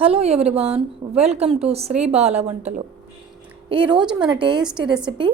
Hello everyone welcome to Shri Bala వంటలు ఈరోజు మన టేస్టీ రెసిపీ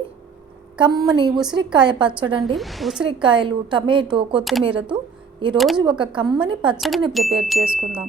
కమ్మని ఉసిరికాయ పచ్చడండి. ఉసిరికాయలు టమాటో కొత్తిమీరతో ఈరోజు ఒక కమ్మని పచ్చడిని ప్రిపేర్ చేసుకుందాం.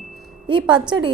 ఈ పచ్చడి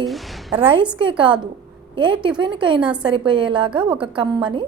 రైస్కే కాదు ఏ టిఫిన్కైనా సరిపోయేలాగా ఒక కమ్మని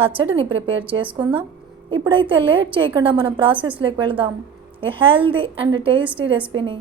పచ్చడిని ప్రిపేర్ చేసుకుందాం. ఇప్పుడైతే లేట్ చేయకుండా మనం ప్రాసెస్లోకి వెళదాం. ఏ హెల్దీ అండ్ టేస్టీ రెసిపీని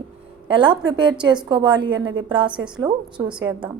ఎలా ప్రిపేర్ చేసుకోవాలి అనేది ప్రాసెస్లో చూసేద్దాం.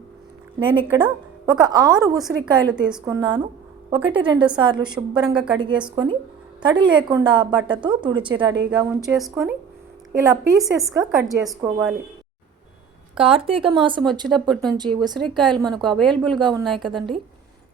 నేను ఇక్కడ ఒక ఆరు ఉసిరికాయలు తీసుకున్నాను. ఒకటి రెండు సార్లు శుభ్రంగా కడిగేసుకొని తడి లేకుండా బట్టతో తుడిచి రెడీగా ఉంచేసుకొని ఇలా పీసెస్గా కట్ చేసుకోవాలి. కార్తీక మాసం వచ్చినప్పటి నుంచి ఉసిరికాయలు మనకు అవైలబుల్గా ఉన్నాయి కదండి.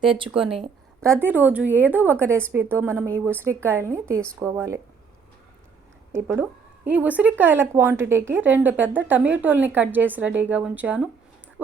తెచ్చుకొని ప్రతిరోజు ఏదో ఒక రెసిపీతో మనం ఈ ఉసిరికాయల్ని తీసుకోవాలి. ఇప్పుడు ఈ ఉసిరికాయల క్వాంటిటీకి రెండు పెద్ద టమాటోల్ని కట్ చేసి రెడీగా ఉంచాను.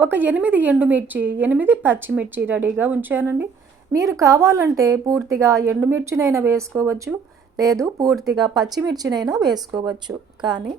ఒక ఎనిమిది ఎండుమిర్చి ఎనిమిది పచ్చిమిర్చి రెడీగా ఉంచానండి. మీరు కావాలంటే పూర్తిగా ఎండుమిర్చినైనా వేసుకోవచ్చు లేదు పూర్తిగా పచ్చిమిర్చినైనా వేసుకోవచ్చు. కానీ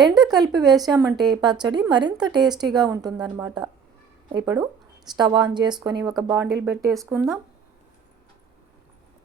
రెండు కలిపి వేసామంటే పచ్చడి మరింత టేస్టీగా ఉంటుందన్నమాట. ఇప్పుడు స్టవ్ ఆన్ చేసుకొని ఒక బాండిల్ పెట్టేసుకుందాం.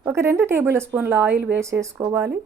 ఒక రెండు టేబుల్ స్పూన్ల ఆయిల్ వేసేసుకోవాలి.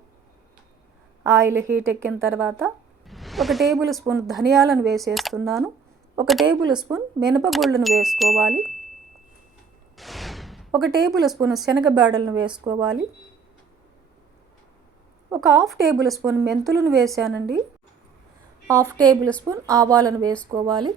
ఆయిల్ హీట్ ఎక్కిన తర్వాత ఒక టేబుల్ స్పూన్ ధనియాలను వేసేస్తున్నాను. ఒక టేబుల్ స్పూన్ మినపగుళ్ళను వేసుకోవాలి. ఒక టేబుల్ స్పూన్ శనగబేడలను వేసుకోవాలి. ఒక హాఫ్ టేబుల్ స్పూన్ మెంతులను వేసానండి. హాఫ్ టేబుల్ స్పూన్ ఆవాలను వేసుకోవాలి.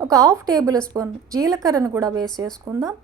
ఒక హాఫ్ టేబుల్ స్పూన్ జీలకర్రను కూడా వేసేసుకుందాం.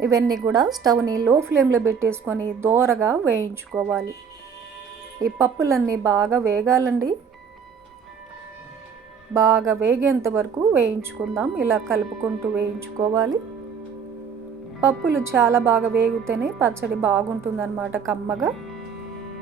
ఇవన్నీ కూడా స్టవ్ని లో ఫ్లేమ్లో పెట్టేసుకొని దోరగా వేయించుకోవాలి. ఈ పప్పులన్నీ బాగా వేగాలండి. బాగా వేగేంత వరకు వేయించుకుందాం. ఇలా కలుపుకుంటూ వేయించుకోవాలి. పప్పులు చాలా బాగా వేగితేనే పచ్చడి బాగుంటుందన్నమాట కమ్మగా.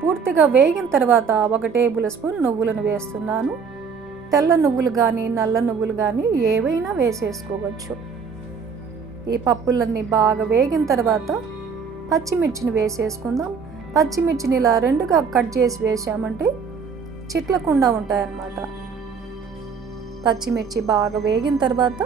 పూర్తిగా వేగిన తర్వాత ఒక టేబుల్ స్పూన్ నువ్వులను వేస్తున్నాను. తెల్ల నువ్వులు కానీ నల్ల నువ్వులు కానీ ఏవైనా వేసేసుకోవచ్చు. ఈ పప్పులన్నీ బాగా వేగిన తర్వాత పచ్చిమిర్చిని వేసేసుకుందాం. పచ్చిమిర్చిని ఇలా రెండుగా కట్ చేసి వేసామంటే చిట్లకుండా ఉంటాయన్నమాట. పచ్చిమిర్చి బాగా వేగిన తర్వాత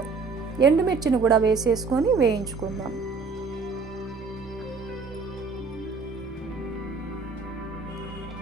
ఎండుమిర్చిని కూడా వేసేసుకొని వేయించుకుందాం.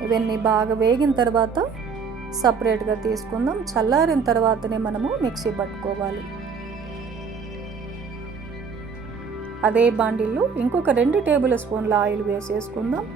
ఇవన్నీ బాగా వేగిన తర్వాత సపరేట్గా తీసుకుందాం. చల్లారిన తర్వాతనే మనము మిక్సీ పట్టుకోవాలి. అదే బాండిల్లో ఇంకొక రెండు టేబుల్ స్పూన్ల ఆయిల్ వేసేసుకుందాం.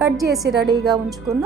కట్ చేసి రెడీగా ఉంచుకున్న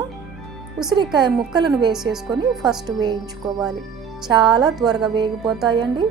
ఉసిరికాయ ముక్కలను వేసేసుకొని ఫస్ట్ వేయించుకోవాలి. చాలా త్వరగా వేగిపోతాయండి.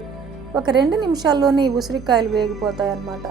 ఒక రెండు నిమిషాల్లోనే ఉసిరికాయలు వేగిపోతాయి అన్నమాట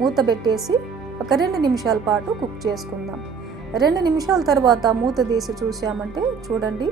మూత పెట్టేసి ఒక రెండు నిమిషాల పాటు కుక్ చేసుకుందాం. రెండు నిమిషాల తర్వాత మూత తీసి చూసామంటే చూడండి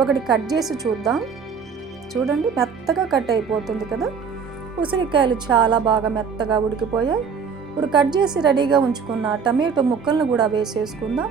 ఒకటి కట్ చేసి చూద్దాం. చూడండి మెత్తగా కట్ అయిపోతుంది కదా. ఉసిరికాయలు చాలా బాగా మెత్తగా ఉడికిపోయాయి. ఇప్పుడు కట్ చేసి రెడీగా ఉంచుకున్న టమాటో ముక్కలను కూడా వేసేసుకుందాం.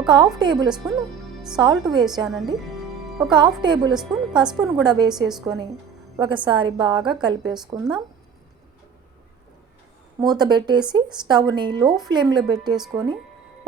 ఒక హాఫ్ టేబుల్ స్పూన్ సాల్ట్ వేసానండి. ఒక హాఫ్ టేబుల్ స్పూన్ పసుపును కూడా వేసేసుకొని ఒకసారి బాగా కలిపేసుకుందాం. మూత పెట్టేసి స్టవ్ని లో ఫ్లేమ్లో పెట్టేసుకొని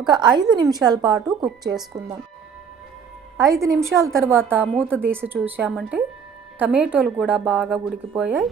ఒక ఐదు నిమిషాల పాటు కుక్ చేసుకుందాం. ఐదు నిమిషాల తర్వాత మూత తీసి చూసామంటే టమాటోలు కూడా బాగా ఉడికిపోయాయి.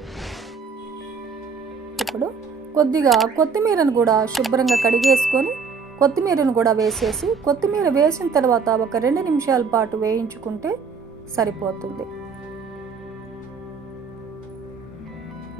ఇప్పుడు కొద్దిగా కొత్తిమీరను కూడా శుభ్రంగా కడిగేసుకొని కొత్తిమీరను కూడా వేసేసి కొత్తిమీర వేసిన తర్వాత ఒక రెండు నిమిషాల పాటు వేయించుకుంటే సరిపోతుంది.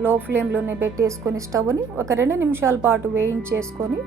లో ఫ్లేమ్లోనే పెట్టేసుకొని స్టవ్ని ఒక రెండు నిమిషాల పాటు వేయించేసుకొని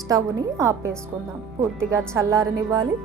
స్టవ్ని ఆపేసుకుందాం. పూర్తిగా చల్లారనివ్వాలి.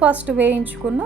ఫస్ట్ వేయించుకున్న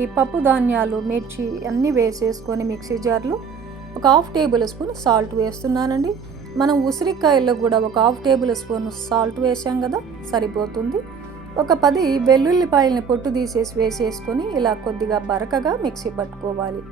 ఈ పప్పు ధాన్యాలు మిర్చి అన్నీ వేసేసుకొని మిక్సీ జార్లో ఒక హాఫ్ టేబుల్ స్పూన్ సాల్ట్ వేస్తున్నానండి. మనం ఉసిరికాయల్లో కూడా ఒక హాఫ్ టేబుల్ స్పూన్ సాల్ట్ వేసాం కదా సరిపోతుంది. ఒక పది వెల్లుల్లిపాయలని పొట్టు తీసేసి వేసేసుకొని ఇలా కొద్దిగా బరకగా మిక్సీ పట్టుకోవాలి.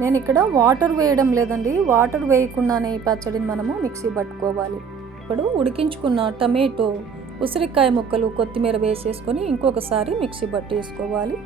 నేను ఇక్కడ వాటర్ వేయడం లేదండి వాటర్ వేయకుండానే ఈ పచ్చడిని మనము మిక్సీ పట్టుకోవాలి. ఇప్పుడు ఉడికించుకున్న టమాటో ఉసిరికాయ ముక్కలు కొత్తిమీర వేసేసుకొని ఇంకొకసారి మిక్సీ పట్టేసుకోవాలి.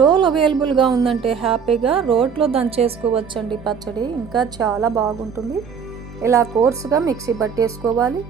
రోల్ అవైలబుల్గా ఉందంటే హ్యాపీగా రోట్లో దంచేసుకోవచ్చండి పచ్చడి. ఇంకా చాలా బాగుంటుంది. ఇలా కోర్సుగా మిక్సీ పట్టేసుకోవాలి.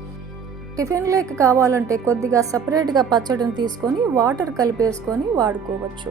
టిఫిన్ లేక కావాలంటే కొద్దిగా సపరేట్గా పచ్చడిని తీసుకొని వాటర్ కలిపేసుకొని వాడుకోవచ్చు.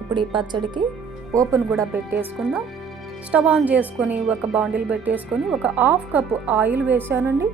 ఇప్పుడు ఈ పచ్చడికి ఓపెన్ కూడా పెట్టేసుకుందాం. స్టవ్ ఆన్ చేసుకొని ఒక బాండిల్ పెట్టేసుకొని ఒక హాఫ్ కప్ ఆయిల్ వేసానండి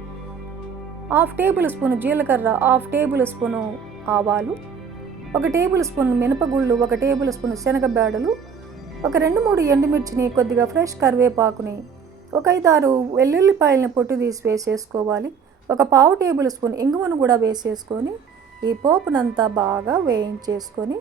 హాఫ్ టేబుల్ స్పూన్ జీలకర్ర హాఫ్ టేబుల్ స్పూను ఆవాలు. ఒక టేబుల్ స్పూన్ మినపగుళ్ళు ఒక టేబుల్ స్పూన్ శనగబేడలు ఒక రెండు మూడు ఎండుమిర్చిని కొద్దిగా ఫ్రెష్ కరివేపాకుని ఒక ఐదారు వెల్లుల్లిపాయలని పొట్టు తీసి వేసేసుకోవాలి. ఒక పావు టేబుల్ స్పూన్ ఇంగువను కూడా వేసేసుకొని ఈ పోపునంతా బాగా వేయించేసుకొని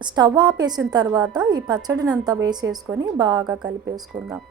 స్టవ్ ఆపేసిన తర్వాత ఈ పచ్చడినంతా వేసేసుకొని బాగా కలిపేసుకుందాం.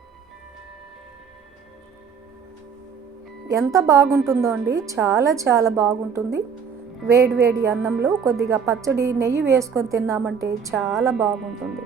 ఎంత బాగుంటుందో అండి. చాలా చాలా బాగుంటుంది. వేడి వేడి అన్నంలో కొద్దిగా పచ్చడి నెయ్యి వేసుకొని తిన్నామంటే చాలా బాగుంటుంది.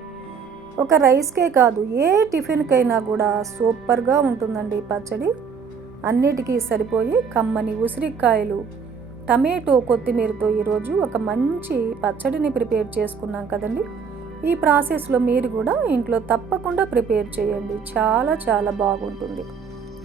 ఒక రైస్కే కాదు ఏ టిఫిన్కైనా కూడా సూపర్గా ఉంటుందండి పచ్చడి. అన్నిటికీ సరిపోయి కమ్మని ఉసిరికాయలు టమాటో కొత్తిమీరతో ఈరోజు ఒక మంచి పచ్చడిని ప్రిపేర్ చేసుకున్నాం కదండి. ఈ ప్రాసెస్లో మీరు కూడా ఇంట్లో తప్పకుండా ప్రిపేర్ చేయండి చాలా చాలా బాగుంటుంది.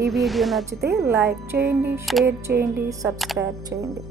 ఈ వీడియో నచ్చితే లైక్ చేయండి షేర్ చేయండి సబ్స్క్రైబ్ చేయండి.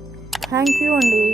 థ్యాంక్ యూ అండి